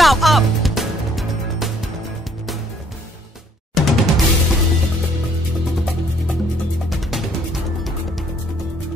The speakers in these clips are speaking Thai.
Round Up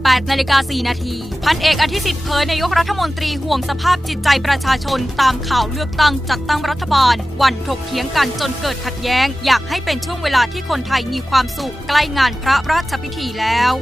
8นาฬิกา4นาที พันเอกอธิสิทธิ์เผยนายกรัฐมนตรีห่วงสภาพจิตใจประชาชน ตามข่าวเลือกตั้งจัดตั้งรัฐบาล วันถกเถียงกันจนเกิดขัดแย้ง อยากให้เป็นช่วงเวลาที่คนไทยมีความสุข ใกล้งานพระราชพิธีแล้ว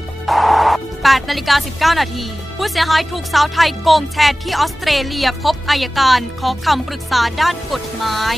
8นาฬิกา19 นาที ผู้เสียหายถูกสาวไทยโกงแชร์ที่ออสเตรเลียพบอายการขอคำปรึกษาด้านกฎหมาย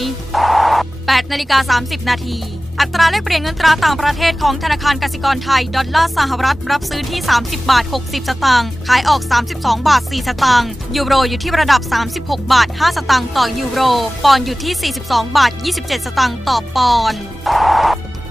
8นาฬิกา30 นาทีอัตราแลกเปลี่ยนเงินตราต่างประเทศของธนาคารกสิกรไทย ดอลลาร์สหรัฐรับซื้อที่ 30 บาท 60 สตางค์ขายออก 32 บาท 4 สตางค์ยูโรอยู่ที่ระดับ 36 บาท 5 สตางค์ต่อยูโร ปอนอยู่ที่ 42 บาท 27 สตางค์ต่อปอนด์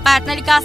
8นาฬิกา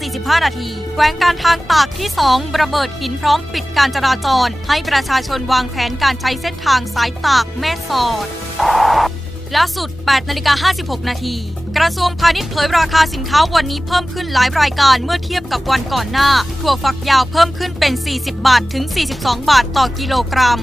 45 นาทีแขวงการทางตากที่ 2 ระเบิดหินพร้อมปิดการจราจร ให้ประชาชนวางแผนการใช้เส้นทางสายตากแม่สอดล่าสุด8นาฬิกา56 นาที กระทรวงพาณิชย์เผยราคาสินค้าวันนี้เพิ่มขึ้นหลายรายการเมื่อเทียบกับวันก่อนหน้า ถั่วฝักยาวเพิ่มขึ้นเป็น 40 บาทถึง 42 บาทต่อกิโลกรัม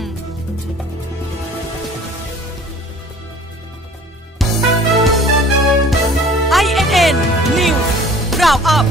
าวอัพ